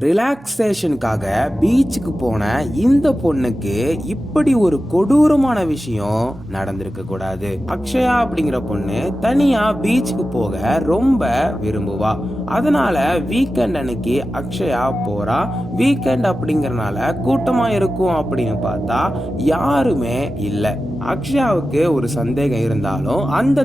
ரிலாக்ஸேஷனுக்காக பீச்சுக்கு போன இந்த பொண்ணுக்கு இப்படி ஒரு கொடூரமான விஷயம் நடந்திருக்க கூடாது. அக்ஷயா அப்படிங்கிற பொண்ணு தனியா பீச்சுக்கு போக ரொம்ப விரும்புவா. அதனால வீக்கெண்ட் அன்னைக்கு அக்ஷயா போறா. வீக்கெண்ட் அப்படிங்கறனால கூட்டமா இருக்கும் அப்படின்னு பார்த்தா யாருமே இல்லை. அக்ஷயாவுக்கு ஒரு சந்தேகம் இருந்தாலும் அந்த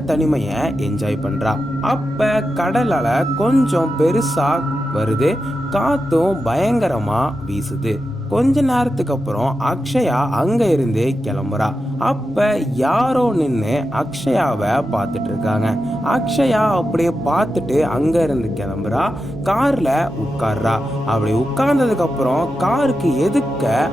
தனிமையை என்ஜாய் பண்றா. அப்ப கடலால கொஞ்சம் பெருசா வருது. காத்தும் பயங்கரமா வீசுது. கொஞ்ச நேரத்துக்கு அப்புறம் அக்ஷயா அங்க இருந்து கிளம்புறா. அப்ப யாரோ நின்று அக்ஷயாவை பார்த்துட்டு இருக்காங்க. அக்ஷயா அப்படியே பார்த்துட்டு அங்க இருந்து கிளம்புறா. கார்ல உட்கார்றா. அப்படி உட்கார்ந்ததுக்கு அப்புறம் காருக்கு எதுக்க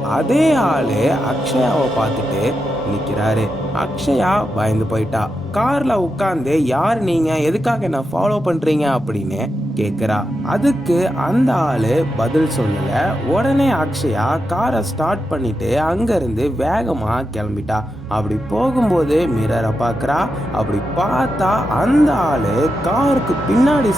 அதே ஆளு அக்ஷயாவை பார்த்துட்டு நிற்கிறாரு அக்ஷயா பயந்து போயிட்டா. காரில் உட்காந்து யார் நீங்கள் எதுக்காக என்ன ஃபாலோ பண்ணுறீங்க அப்படின்னு கேட்குறா அதுக்கு அந்த ஆள் பதில் சொல்லல. உடனே அக்ஷயா காரை ஸ்டார்ட் பண்ணிட்டு அங்கேருந்து வேகமாக கிளம்பிட்டா. அப்படி போகும்போது மிரரை பார்க்குறா அப்படி பார்த்தா அந்த ஆள் காருக்கு பின்னாடி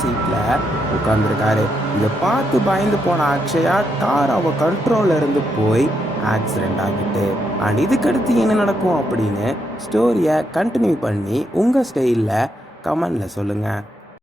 சீட்டில் உட்காந்துருக்காரு இதை பார்த்து பயந்து போன அக்ஷயா கார் அவள் கண்ட்ரோலில் இருந்து போய் ஆக்சிடென்ட் ஆகிட்டு அண்ட் இதுக்கடுத்து என்ன நடக்கும் அப்படின்னு ஸ்டோரியை கண்டினியூ பண்ணி உங்கள் ஸ்டைலில் கமெண்டில் சொல்லுங்கள்